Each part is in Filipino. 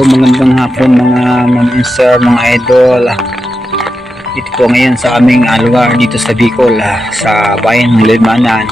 hapon mga ma'am sir, mga idol. Dito po ngayon sa aming lugar dito sa Bicol, ah, sa bayan ng Limanan.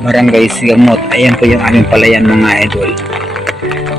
Barangay Sigamot. Ayan po yung aming palayan mga idol.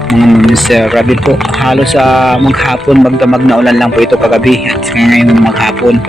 Mga ma'am sir, grabe po. Halos sa maghapon, magdamag na ulan lang po ito kagabi at ngayon maghapon.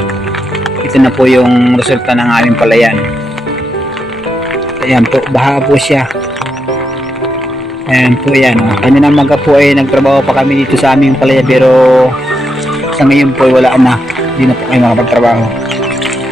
Ito na po yung resulta ng aming palayan. Ayan po, baha po siya. Ayan po yan. Kanina maga po ay nagtrabaho pa kami dito sa aming palaya pero sa ngayon po wala na. Hindi na po kayo makapagtrabaho.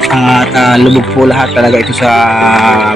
At ah, lubog po lahat talaga ito sa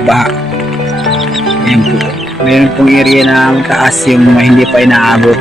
baha. Ayan po. Meron pong area na mataas yung mga hindi pa inaabot.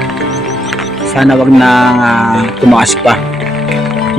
Sana wag na ah, tumaas pa.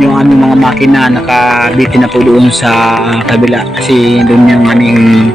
Yung aming mga makina nakabitin na po doon sa kabila kasi doon yung aming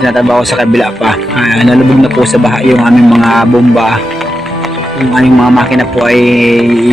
tinatrabaho sa kabila pa. Ah, nalubog na po sa baha yung aming mga bomba. Yung aming mga makina po ay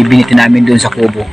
biniti namin doon sa kubo.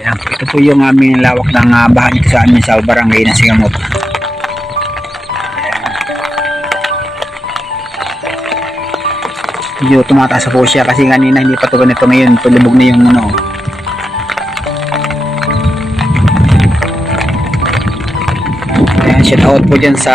Ayan, ito po yung aming lawak ng ah, baha dito sa amin sa barangay na Singamot. Medyo tumataas po siya kasi kanina hindi pa to ganito ngayon. Tulubog na yung ano. Ayan, shout out po dyan sa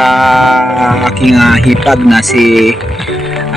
aking ah, hipag na si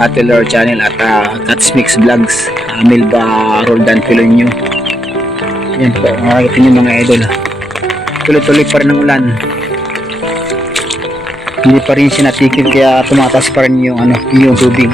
Ate Lord Channel at uh, Cats Mix Vlogs uh, Milba Roldan Filonyo yan po makakita niyo mga idol. Ah. tuloy-tuloy pa rin ang ulan. Hindi pa rin siya natikid kaya tumataas pa rin yung, ano, yung tubig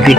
grabe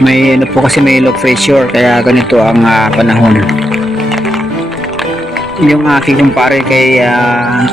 may ano po kasi may low pressure kaya ganito ang ah, panahon. Yung aking kumpare kay ah,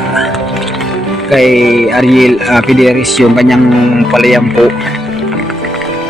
kay Ariel uh, Pideris yung kanyang palayang po.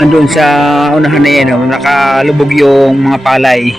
Andun sa unahan na yan oh, nakalubog yung mga palay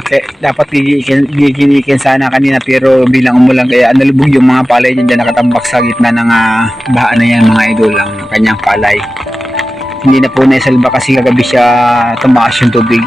Kaya dapat giginikin sana kanina pero bilang umulan kaya nalubog yung mga palay dyan, dyan nakatambak sa gitna ng uh, baha na yan mga idol ang kanyang palay. Hindi na po naisalba kasi kagabi siya tumaas yung tubig.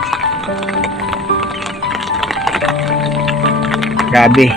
Grabe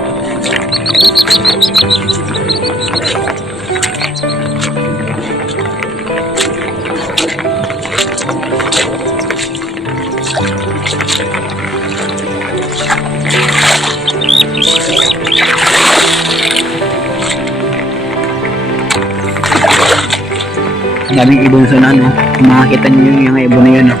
daming ibon sa ano kung makakita nyo yung, ibon na yun oh.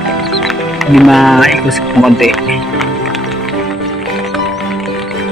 hindi maikos kung konti.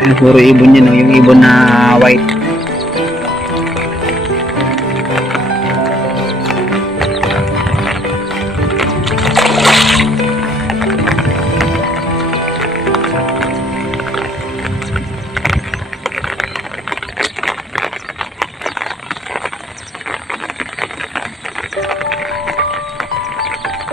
Ayun puro ibon yun yung ibon na white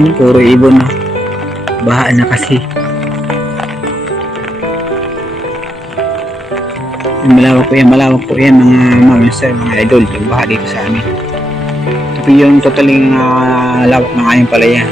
Ayun, puro ibon na. Baha na kasi. Malawak po yan, malawak po yan mga mamister, mga idol, yung baha dito sa amin. Ito po yung totaling ah, lawak ng aming palayan.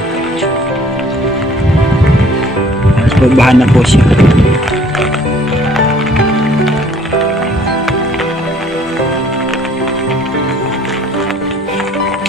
Tapos po, baha na po siya.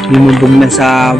lumubog na sa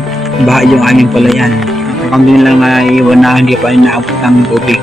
baha yung aming palayan. Ang kami lang na iwan na hindi pa inaabot ng tubig.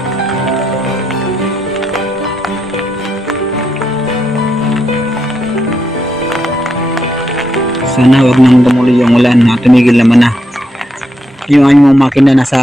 Sana wag nang tumuloy yung ulan na tumigil naman na. Yung aming mga makina nasa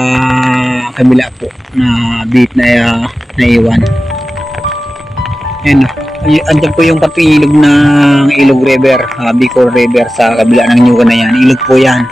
kabila po na bit na uh, naiwan. Ayan na. andyan po yung pati ilog ng Ilog River, ah, Bicol River sa kabila ng Nyugan na yan. Ilog po yan.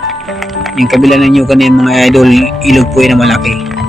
Yung kabila ng yan mga idol, ilog po yan na malaki.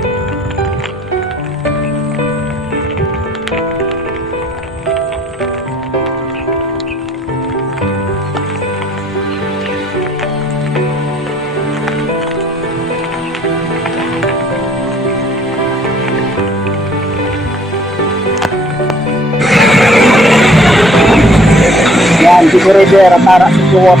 Yan, Bicol River, Atara, Suwot.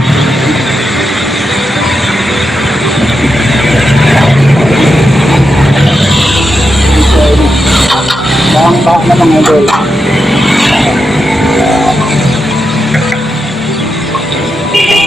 Bang ba na mga idol.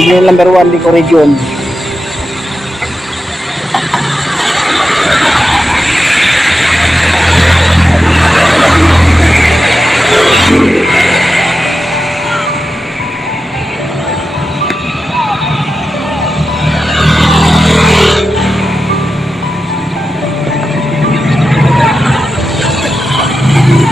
Signal number 1, Bicol Region.